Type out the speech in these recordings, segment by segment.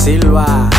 Silva.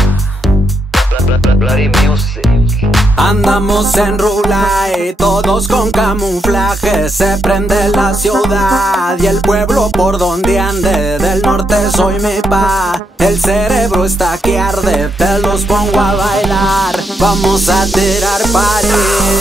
Andamos en rula y todos con camuflaje. Se prende la ciudad y el pueblo por donde ande. Del norte soy mi pa. El cerebro está que arde. Te los pongo a bailar. Vamos a tirar party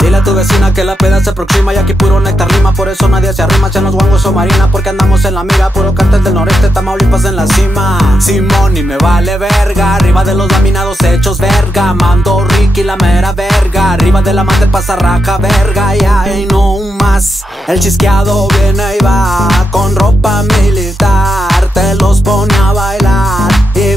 Dile a tu vecina que la peda se aproxima Y aquí puro néctar rima Por eso se arrima los guangos o marina Porque andamos en la mira. Puro cartel del noreste Tamaulipas en la cima. Simón y me vale verga. Arriba de los laminados hechos verga. Mando Ricky la mera verga. Arriba de la mate pasa raja verga. Y ahí no más. El chisqueado viene y va Con ropa militar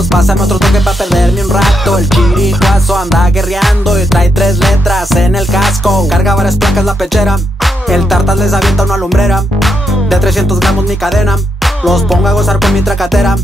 dragonazos Pásame otro toque para perderme un rato. El chiricuazo anda guerreando Y trae tres letras en el casco. Carga varias placas la pechera. El tartas les avienta una lumbrera. De 300 gramos mi cadena. Los pongo a gozar con mi tracatera.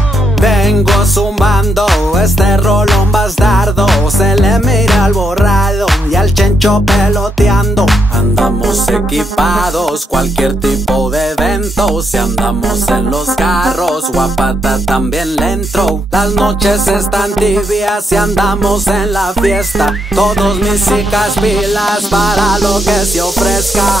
Vengo zumbando este rolón bastardo. Se le mira al borrado y al chencho peloteando Andamos equipados, cualquier tipo de evento. Si andamos en los carros, guapata también le entro Las noches están tibias y andamos en la fiesta. Todos mis chicas pilas para lo que se ofrezca.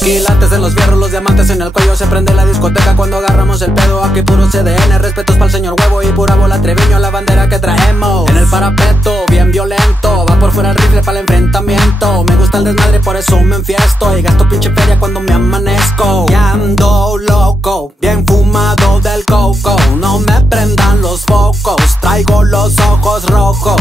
Quilates en los fierros, los diamantes en el cuello. Se prende la discoteca cuando agarramos el pedo. Aquí puro CDN, respetos para el señor huevo y pura bola treviño la bandera que traemos. En el parapeto, bien violento Va por fuera el rifle para el enfrentamiento Me gusta el desmadre, por eso me enfiesto. Y gasto pinche feria cuando me amanezco. Y ando loco, bien fumado del coco. No me prendan los focos Traigo los ojos rojos.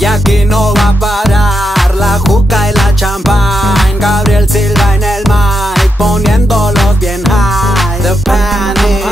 Y aquí no va a parar La juca y la champagne. Gabriel Silva en el mic Poniéndolos bien high. The panic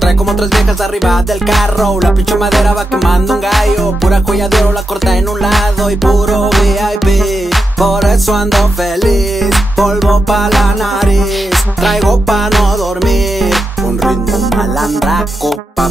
Trae como tres viejas arriba del carro. La pinche madera va quemando un gallo. Pura joya de oro la corta en un lado. Y puro VIP Por eso ando feliz Polvo pa' la nariz Traigo pa' no dormir Un ritmo malandraco Pa'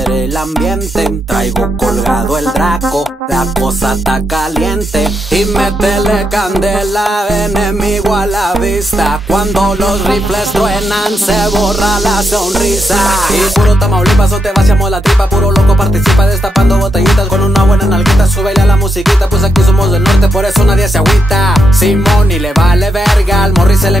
el ambiente. Traigo colgado el draco La cosa está caliente. Y métele candela Enemigo a la vista. Cuando los rifles truenan Se borra la sonrisa. Y puro Tamaulipas o te vaciamos la tripa. Puro loco participa destapando botellitas. Con una buena nalguita Súbele a la musiquita. Pues aquí somos del norte Por eso nadie se agüita. Simón y le vale verga. Al morri se le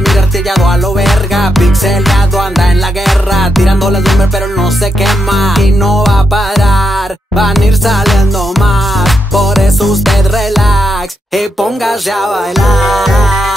mira artillado a lo verga. Pixelado anda en la guerra. Tirando las lumbre pero no se quema Y no va a parar. Van a ir saliendo más. Por eso usted relax Y póngase a bailar